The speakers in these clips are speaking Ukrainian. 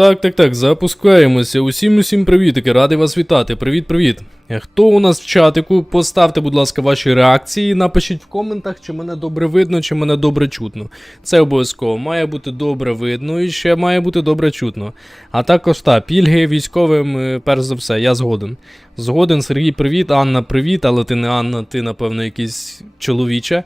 Так, так, так, запускаємося. Усім усім привітики, радий вас вітати. Привіт, привіт. Е, Хто у нас в чатику? Поставте, будь ласка, ваші реакції. Напишіть в коментах, чи мене добре видно, чи мене добре чутно. Це обов'язково має бути добре видно і ще має бути добре чутно. А також та пільги військовим, е, перш за все, я згоден. Згоден, Сергій, привіт, Анна, привіт, але ти не Анна, ти, напевно, якийсь чоловіче.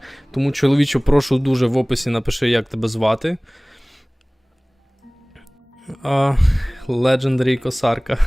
Тому чоловіче, прошу дуже в описі напиши, як тебе звати. А, Legendary косарка.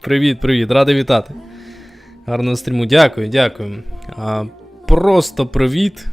Привіт, привіт, радий вітати. Гарного стріму, дякую, дякую. А, просто привіт.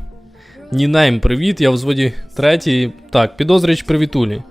Нінейм, привіт. Я в зводі третій. Так, підозріч привітулі.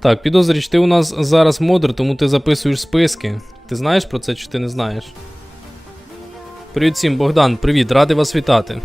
Так, підозріч, ти у нас зараз модер, тому ти записуєш списки. Ти знаєш про це чи ти не знаєш? Привіт всім, Богдан, привіт, радий вас вітати.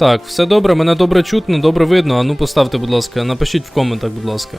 Так, все добре, мене добре чутно, добре видно. А ну поставте, будь ласка, напишіть в коментах, будь ласка.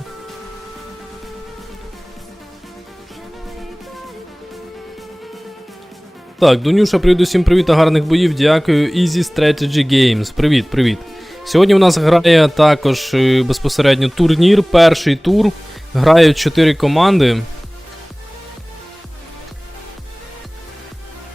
Так, Донюша, привіт усім привіт та гарних боїв. Дякую. Easy Strategy Games. Привіт, привіт. Сьогодні у нас грає також е, безпосередньо турнір, перший тур. Грають 4 команди.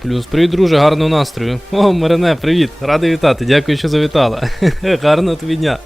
Плюс, привіт, друже, гарного настрою. О, Марине, привіт, радий вітати, дякую, що завітала. Гарного тобі дня.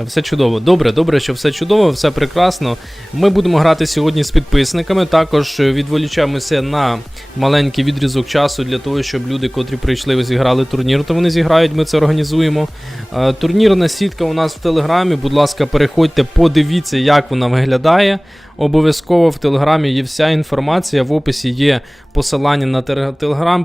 Е, Все чудово. Добре, добре, що все чудово, все прекрасно. Ми будемо грати сьогодні з підписниками. Також е, відволічаємося на маленький відрізок часу для того, щоб люди, котрі прийшли, зіграли турнір, то вони зіграють, ми це організуємо. Е, Турнірна сітка у нас в Телеграмі. Будь ласка, переходьте, подивіться, як вона виглядає. Обов'язково в Телеграмі є вся інформація. В описі є посилання на Телеграм.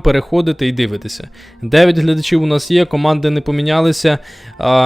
Переходите і дивитеся. 9 глядачів у нас є, команди не помінялися.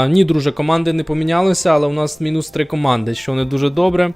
Ні, друже, команди не помінялися, але у нас мінус три команди, що не дуже добре.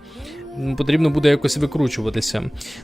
Потрібно буде якось викручуватися.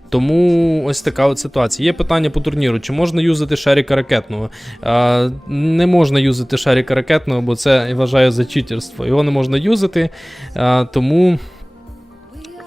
Тому ось така от ситуація. Є питання по турніру: чи можна юзати шаріка ракетного? А, не можна юзати шаріка ракетного, бо це вважаю за читерство. Його не можна юзати. А, тому.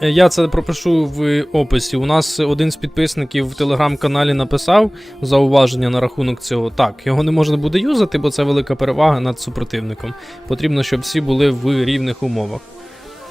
Е, Я це пропишу в описі. У нас один з підписників в телеграм-каналі написав зауваження на рахунок цього. Так, його не можна буде юзати, бо це велика перевага над супротивником. Потрібно, щоб всі були в рівних умовах.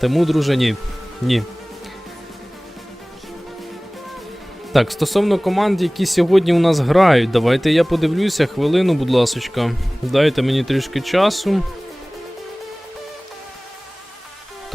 Тому, друже, ні. Ні. Так, стосовно команд, які сьогодні у нас грають, давайте я подивлюся хвилину, будь ласочка. Дайте мені трішки часу.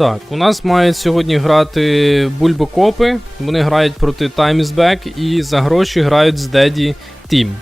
Так, у нас мають сьогодні грати бульбокопи. Вони грають проти Time Back і за гроші грають з Team.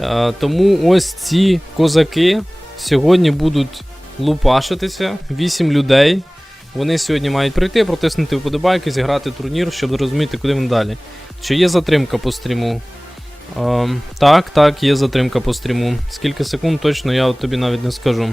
Е, тому ось ці козаки сьогодні будуть лупашитися. 8 людей. Вони сьогодні мають прийти, протиснути вподобайки, зіграти турнір, щоб зрозуміти, куди вони далі. Чи є затримка по стріму? Ем, так, так, є затримка по стріму. Скільки секунд точно я тобі навіть не скажу.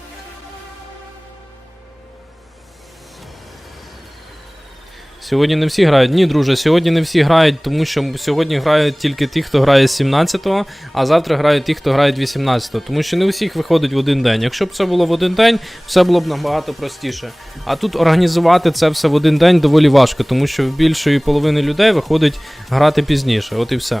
Сьогодні не всі грають. Ні, друже, сьогодні не всі грають, тому що сьогодні грають тільки ті, хто грає з 17-го, а завтра грають ті, хто грають 18-го. Тому що не всіх виходить в один день. Якщо б це було в один день, все було б набагато простіше. А тут організувати це все в один день доволі важко, тому що в більшої половини людей виходить грати пізніше. От і все.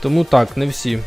Тому так, не всі.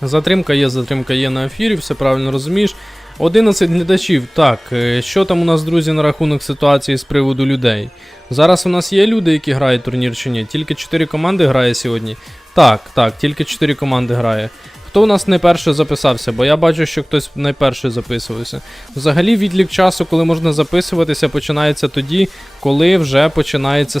Затримка є, затримка є на ефірі, все правильно розумієш. 11 глядачів. Так, е, що там у нас, друзі, на рахунок ситуації з приводу людей? Зараз у нас є люди, які грають турнір чи ні? Тільки 4 команди грає сьогодні. Так, так, тільки 4 команди грає. Хто у нас найперше записався? Бо я бачу, що хтось найперше записувався. Взагалі, відлік часу, коли можна записуватися, починається тоді, коли вже починається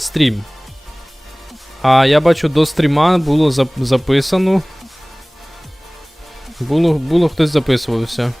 стрім. А я бачу, до стріма було записано. Було, було хтось записувався.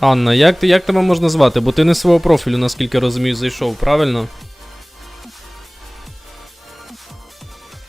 Анна, як, як тебе можна звати? Бо ти не свого профілю, наскільки розумію, зайшов, правильно?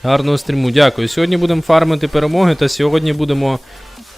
Гарного стріму, дякую. Сьогодні будемо фармити перемоги, та сьогодні будемо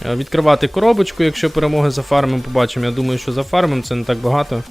е, відкривати коробочку. Якщо перемоги зафармимо, побачимо. Я думаю, що зафармимо, це не так багато.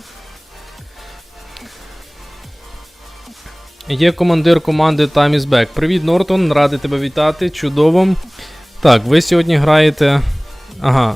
Є командир команди Time is Back. Привіт, Нортон, радий тебе вітати. Чудово. Так, ви сьогодні граєте. Ага.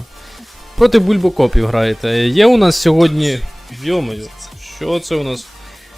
Проти бульбокопів граєте. Є у нас сьогодні. Йомою, що це у нас?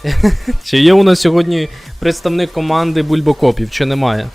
чи є у нас сьогодні представник команди бульбокопів, чи немає?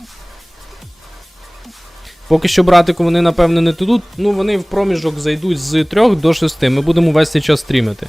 Поки що братику вони, напевно, не тут. Ну, вони в проміжок зайдуть з 3 до 6. Ми будемо весь цей час стрімити.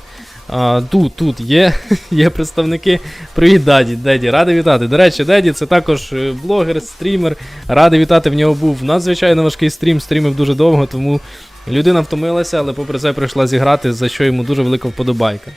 А, тут, тут є, є представники. Привіт, Даді, Деді, радий вітати. До речі, Деді це також е, блогер, стрімер. Радий вітати. В нього був надзвичайно важкий стрім, стрімив дуже довго, тому людина втомилася, але попри це прийшла зіграти, за що йому дуже велика вподобайка.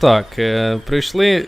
Так, е, прийшли.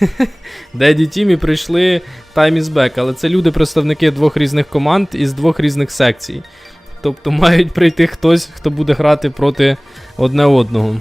Деді Тімі прийшли Time is back, але це люди представники двох різних команд із двох різних секцій. Тобто мають прийти хтось, хто буде грати проти одне одного.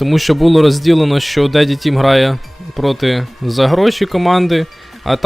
Тому що було розділено, що Деді Тім грає проти за гроші команди, а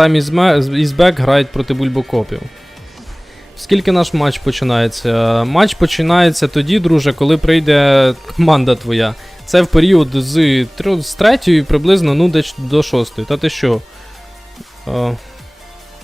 is back грають проти бульбокопів. Скільки наш матч починається? Матч починається тоді, друже, коли прийде команда твоя. Це в період з, трьо- з приблизно ну, до шостої. Та ти що?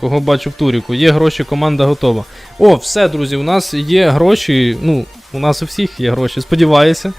Кого бачу в туріку? Є гроші, команда готова. О, все, друзі, у нас є гроші. Ну, у нас у всіх є гроші, сподіваюся.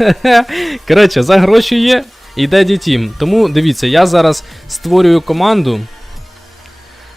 Коротше, за гроші є. І Деді Тім. Тому дивіться, я зараз створюю команду.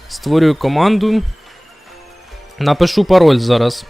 Створюю команду. Напишу пароль зараз.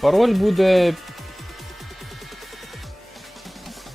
Пароль буде.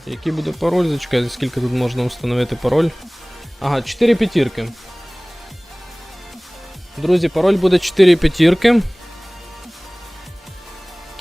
Який буде пароль? Зачекайте, скільки тут можна встановити пароль. Ага, 4 п'ятірки. Друзі, пароль буде 4 п'ятірки.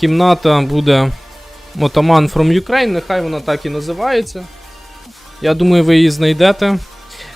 Кімната буде Отаман from Ukraine, нехай вона так і називається. Я думаю, ви її знайдете.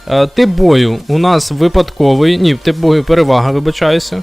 Е, Тип бою у нас випадковий. Ні, тип бою перевага, вибачаюся.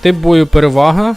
Тип бою перевага.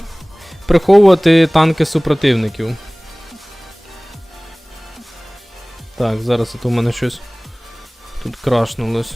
Приховувати танки супротивників. Так, зараз це у мене щось тут крашнулось.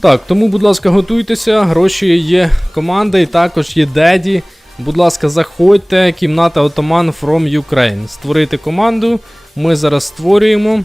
Так, тому, будь ласка, готуйтеся. Гроші є команда і також є Деді. Будь ласка, заходьте. Кімната Отаман from Ukraine. Створити команду. Ми зараз створюємо.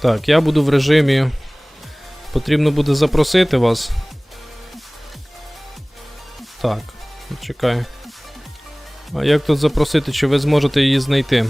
Так, я буду в режимі. Потрібно буде запросити вас. Так, чекай. А як тут запросити, чи ви зможете її знайти?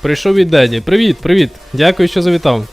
Прийшов від Деді. Привіт, привіт. Дякую, що завітав.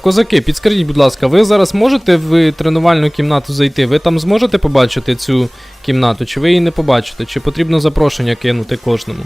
Козаки, підскажіть, будь ласка, ви зараз можете в тренувальну кімнату зайти? Ви там зможете побачити цю кімнату, чи ви її не побачите? Чи потрібно запрошення кинути кожному?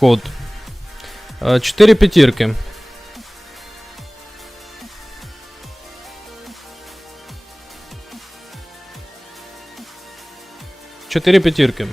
Код. Чотири п'ятірки. Чотири п'ятірки.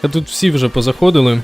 Та тут всі вже позаходили.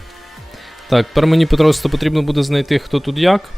Так, тепер мені просто потрібно буде знайти, хто тут як.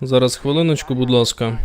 Зараз хвилиночку, будь ласка.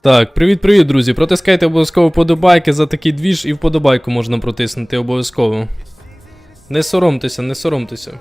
Так, привіт-привіт, друзі. Протискайте обов'язково вподобайки за такий двіж і вподобайку можна протиснути обов'язково. Не соромтеся, не соромтеся.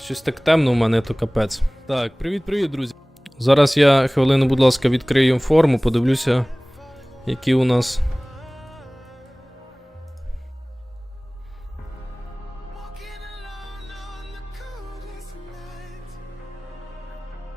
Щось так темно у мене, то капець. Так, привіт-привіт, друзі. Зараз я хвилину, будь ласка, відкрию форму, подивлюся, які у нас.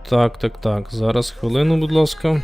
Так, так, так. Зараз хвилину, будь ласка.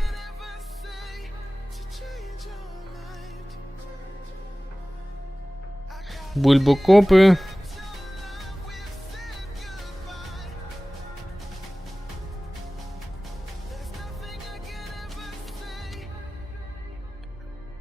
Бульбокопи.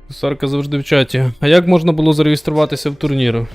Сарка завжди в чаті. А як можна було зареєструватися в турнір?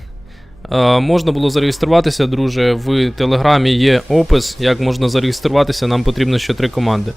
А, можна було зареєструватися, друже. В телеграмі є опис, як можна зареєструватися, нам потрібно ще три команди.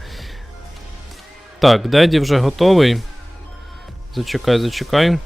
Так, Деді вже готовий. Зачекай, зачекай.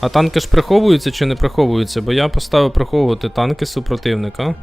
А танки ж приховуються чи не приховуються? Бо я поставив приховувати танки супротивника.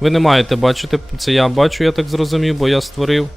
Ви не маєте бачити, це я бачу, я так зрозумів, бо я створив.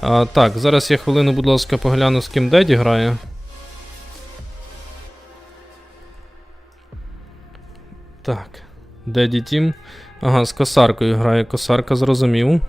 А, так, зараз я хвилину, будь ласка, погляну, з ким Деді грає. Так. Деді Тім. Ага, з косаркою грає. Косарка зрозумів.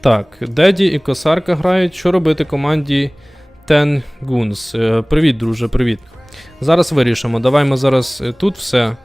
Так, Деді і косарка грають. Що робити команді Ten Guns? Е, привіт, друже, привіт. Зараз вирішимо. Давай ми зараз е, тут все.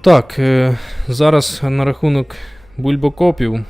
Так, е, зараз на рахунок бульбокопів.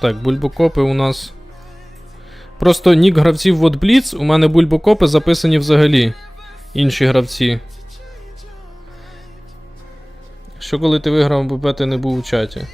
Так, бульбокопи у нас. Просто нік гравців в Бліц, у мене бульбокопи записані взагалі. Інші гравці. Що коли ти виграв БП, ти не був у чаті?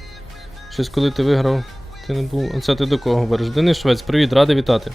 Щось коли ти виграв, ти не був. Це ти до кого говориш? Денис Швець, привіт, радий вітати.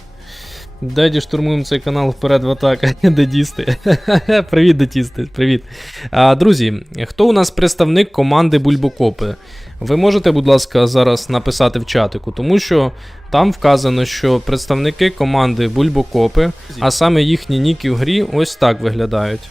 Деді штурмуємо цей канал вперед в атаку. Дедісти. привіт, дедісти, привіт. А, друзі, хто у нас представник команди Бульбокопи? Ви можете, будь ласка, зараз написати в чатику, тому що там вказано, що представники команди Бульбокопи, а саме їхні ніки в грі ось так виглядають.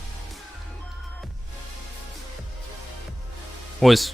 Ось.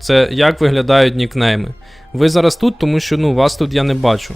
Це як виглядають нікнейми. Ви зараз тут, тому що ну, вас тут я не бачу.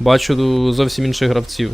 Бачу зовсім інших гравців.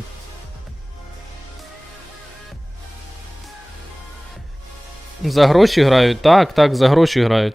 За гроші грають? Так, так, за гроші грають.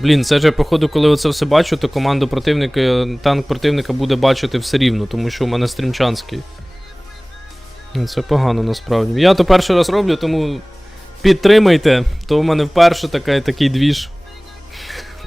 Блін, це ж я, походу, коли оце все бачу, то команду противника, танк противника буде бачити все рівно, тому що у мене стрімчанський. Ну, Це погано насправді. Я то перший раз роблю, тому підтримайте. То у мене вперше така, такий двіж.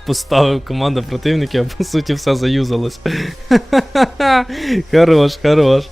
Поставив команда противників, а по суті все заюзалось. хорош, хорош.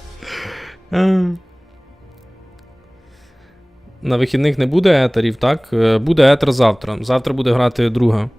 На вихідних не буде етерів, так? Е, Буде етер завтра. Завтра буде грати друга.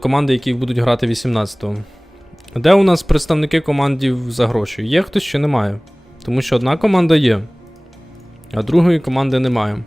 Команди, які будуть грати 18-го. Де у нас представники командів за гроші? Є хтось чи немає? Тому що одна команда є, а другої команди немає.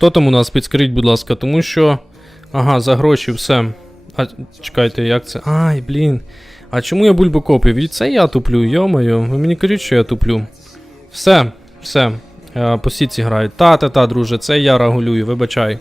Хто там у нас підскажіть, будь ласка, тому що. Ага, за гроші все. А чекайте, як це? Ай, блін. А чому я бульбу копів? І це я туплю, йомаю. Ви мені кажіть, що я туплю. Все, все. Е, По сітці грають. Та-та-та, друже, це я регулюю, вибачай.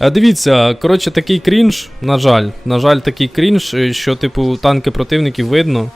Е, Дивіться, коротше, такий крінж, на жаль. На жаль, такий крінж, е, що, типу, танки противників видно.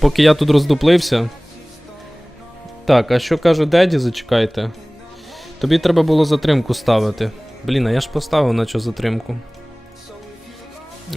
Поки я тут роздуплився. Так, а що каже Деді, зачекайте. Тобі треба було затримку ставити. Блін, а я ж поставив на що затримку.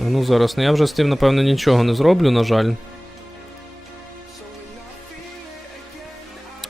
Ну зараз, ну я вже з тим, напевно, нічого не зроблю, на жаль.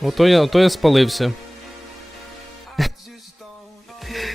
Ото я, ото я спалився.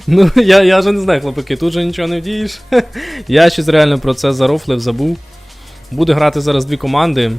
Ну, я, я вже не знаю, хлопаки, тут же нічого не вдієш. я щось реально про це зарофлив, забув. Буде грати зараз дві команди.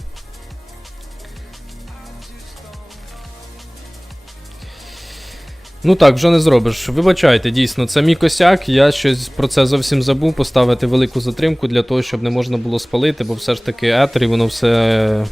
Ну так, вже не зробиш. Вибачайте, дійсно, це мій косяк. Я щось про це зовсім забув поставити велику затримку для того, щоб не можна було спалити, бо все ж таки етер і воно все.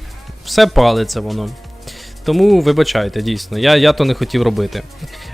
все палиться воно. Тому вибачайте, дійсно, я, я то не хотів робити.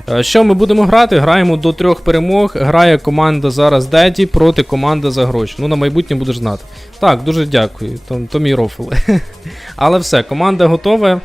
Е, Що ми будемо грати? Граємо до трьох перемог. Грає команда зараз Деді проти команди за гроші. Ну, на майбутнє будеш знати. Так, дуже дякую. То, то мій рофл. Але все, команда готова.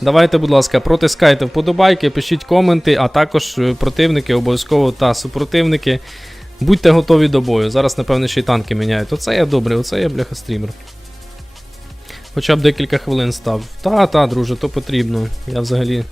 Давайте, будь ласка, протискайте вподобайки, пишіть коменти, а також е, противники обов'язково та супротивники. Будьте готові до бою. Зараз, напевно, ще й танки міняють. Оце я добре, оце я бляха стрімер. Хоча б декілька хвилин став. Та, та, друже, то потрібно. Я взагалі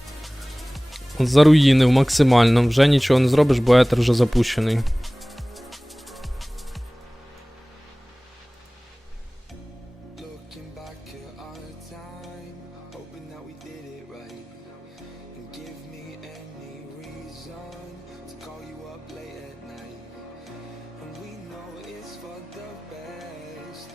заруїнив максимально. Вже нічого не зробиш, бо етер вже запущений.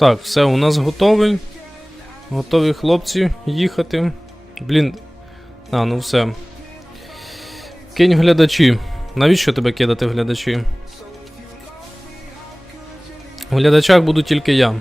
Так, все, у нас готовий. Готові хлопці їхати. Блін. А, ну все. Кинь глядачі. Навіщо тебе кидати в глядачі? У глядачах буду тільки я.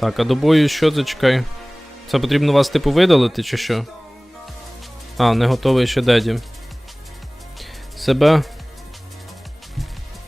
Так, а до бою що зачекай? Це потрібно вас типу видалити чи що? А, не готовий ще деді. Себе.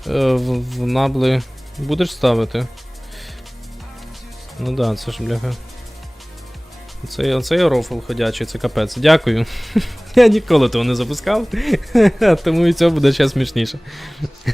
Е, в, в набли будеш ставити? Ну да, це ж бляха. Це, оце рофл ходячий, це капець. Дякую. Я ніколи того не запускав, тому і це буде ще смішніше.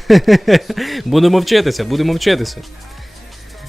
будемо вчитися, будемо вчитися.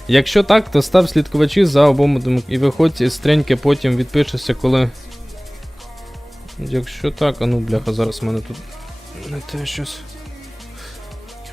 Якщо так, то став слідкувачі за обом і виходь з треньки, потім відпишешся, коли. Якщо так, а ну бляха, зараз у мене тут не те щось.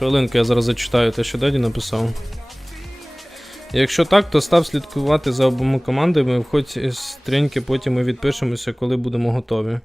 Хвилинку, я зараз зачитаю те, що Деді написав. Якщо так, то став слідкувати за обома командами, входь з треньки, потім ми відпишемося, коли будемо готові.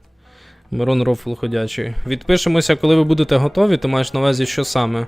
Мирон Рофл ходячий. Відпишемося, коли ви будете готові, ти маєш на увазі, що саме?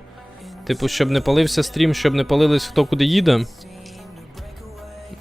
Типу, щоб не палився стрім, щоб не палились хто куди їде?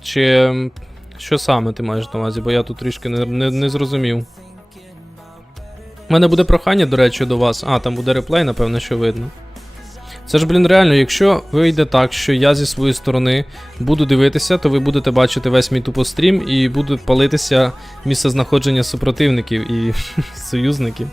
Чи що саме ти маєш на увазі, бо я тут трішки не, не, не зрозумів. У мене буде прохання, до речі, до вас. А, там буде реплей, напевно, що видно. Це ж, блін, реально, якщо вийде так, що я зі своєї сторони буду дивитися, то ви будете бачити весь мій тупострім і буде палитися місце знаходження супротивників і союзників.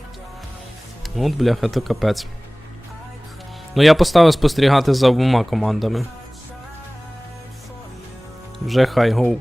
От, бляха, то капець. Ну, я поставив спостерігати за обома командами. Вже хай гоу.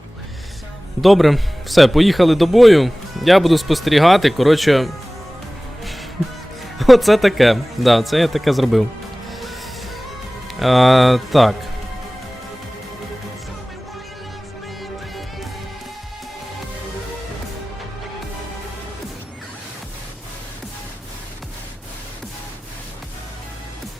Добре, все, поїхали до бою. Я буду спостерігати. Коротше. Оце таке. Да, це я таке зробив. А, так.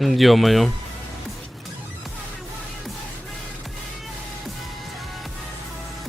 Йо-моє.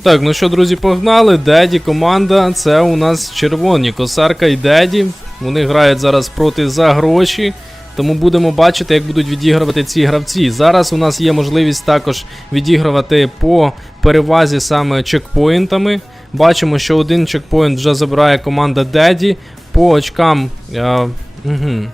Так, ну що, друзі, погнали. Деді команда. Це у нас червоні. Косарка і Деді. Вони грають зараз проти за гроші. Тому будемо бачити, як будуть відігрувати ці гравці. Зараз у нас є можливість також відігрувати по перевазі саме чекпоінтами. Бачимо, що один чекпоінт вже забирає команда Деді. По очкам. А, угу.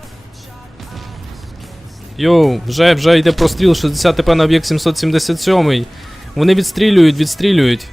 Йоу, вже, вже йде простріл 60 ТП на об'єкт 777. Вони відстрілюють, відстрілюють.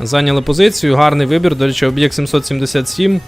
Зайняли позицію, гарний вибір. До речі, об'єкт 777.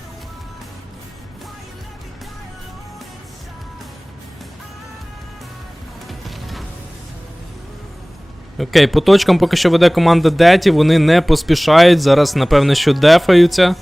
Окей, по точкам поки що веде команда Деті, вони не поспішають. Зараз, напевне, що дефаються.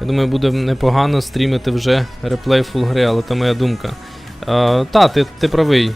Я думаю, буде непогано стрімити вже реплей фул гри, але це моя думка. Е, та, ти, ти правий.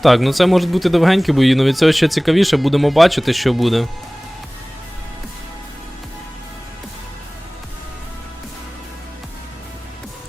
Так, ну це можуть бути довгенькі бої, але від цього ще цікавіше, будемо бачити, що буде.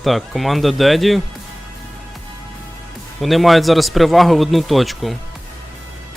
Так, команда Деді. Вони мають зараз перевагу в одну точку.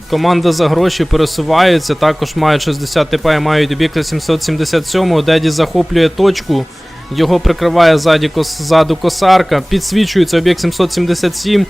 Команда за гроші пересувається, також мають 60 ТП і мають об'єкта 777. Деді захоплює точку. Його прикриває ззаді ззаду косарка. Підсвічується об'єкт 777.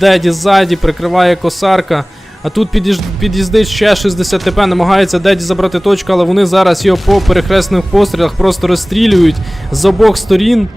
Деді ззаді прикриває косарка. А тут під'їж- під'їздить ще 60 ТП, намагається Деді забрати точку, але вони зараз його по перехресних пострілах просто розстрілюють з обох сторін.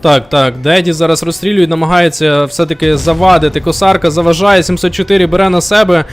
Так, так, Деді зараз розстрілює, намагається все-таки завадити. Косарка заважає, 704 бере на себе.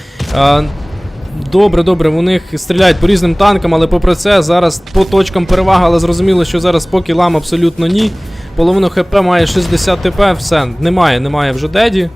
Добре, добре, у них стріляють по різним танкам, але попри це зараз по точкам перевага, але зрозуміло, що зараз по кілам абсолютно ні. Половину хп має 60 ТП, все, немає, немає вже Деді.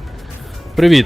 Привіт.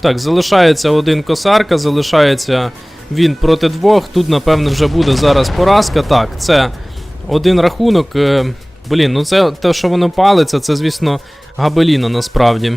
Так, залишається один косарка, залишається він проти двох. Тут, напевно, вже буде зараз поразка. Так, це один рахунок. е, Блін, ну це те, що воно палиться, це, звісно, габеліна насправді.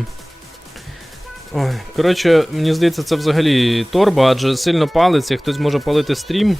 Ой, коротше, мені здається, це взагалі торба, адже сильно палиться, хтось може палити стрім.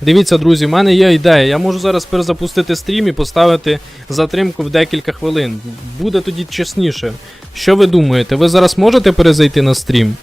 Дивіться, друзі, в мене є ідея. Я можу зараз перезапустити стрім і поставити затримку в декілька хвилин. Буде тоді чесніше. Що ви думаєте? Ви зараз можете перезайти на стрім?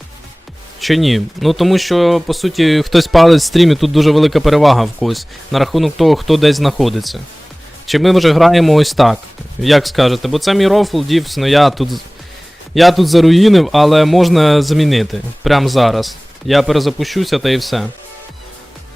Чи ні? Ну тому що, по суті, хтось палить стрім і тут дуже велика перевага в когось на рахунок того, хто десь знаходиться. Чи ми вже граємо ось так? Як скажете? Бо це мій рофл, дівс, ну я тут. Я тут заруїнив, але можна змінити. Прямо зараз. Я перезапущуся та і все.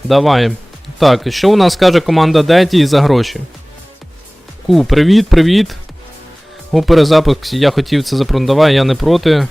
Давай. Так, що у нас каже команда Деті за гроші? Ку, привіт, привіт. О, перезапуск, я хотів це запродавати, я не проти.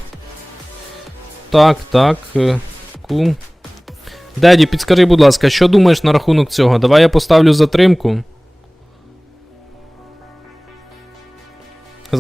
Так, так. е, Ку. Деді, підскажи, будь ласка, що думаєш на рахунок цього? Давай я поставлю затримку.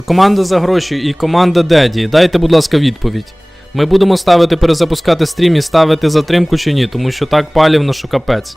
Команда за гроші і команда Деді. Дайте, будь ласка, відповідь. Ми будемо ставити перезапускати стрім і ставити затримку чи ні, тому що так палівно, що капець.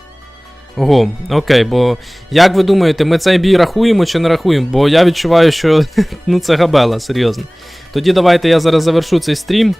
Ого, окей, бо як ви думаєте, ми цей бій рахуємо чи не рахуємо? Бо я відчуваю, що ну це габела, серйозно. Тоді давайте я зараз завершу цей стрім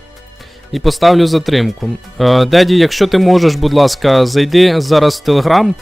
і поставлю затримку. Е, Деді, якщо ти можеш, будь ласка, зайди зараз в Телеграм.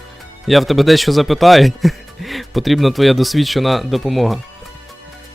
Я в тебе дещо запитаю. Потрібна твоя досвідчена допомога.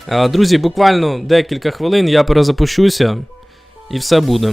Е, Друзі, буквально декілька хвилин я перезапущуся і все буде.